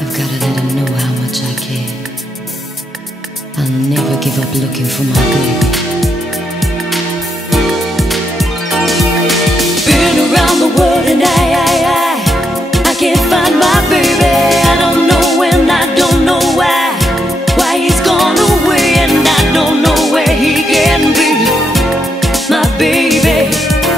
I've gotta let her know how much I care. I'll never give up looking for my baby.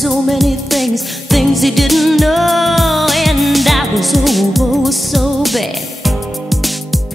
so many things, things he didn't know, and I was oh, oh so bad.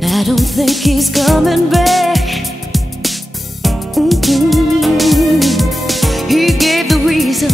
I don't think he's coming back. Mm -hmm. He gave the reason,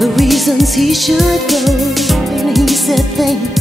the reasons he should go, and he said things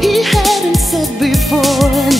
he hadn't said before.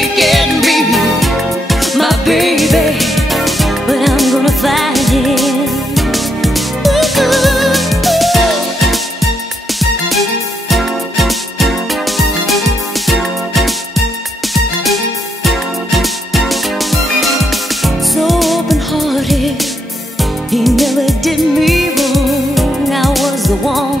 He never did me wrong. I was the one,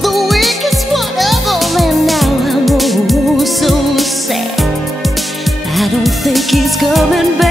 the weakest one of all, and now I'm oh so sad. I don't think he's coming back.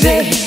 baby.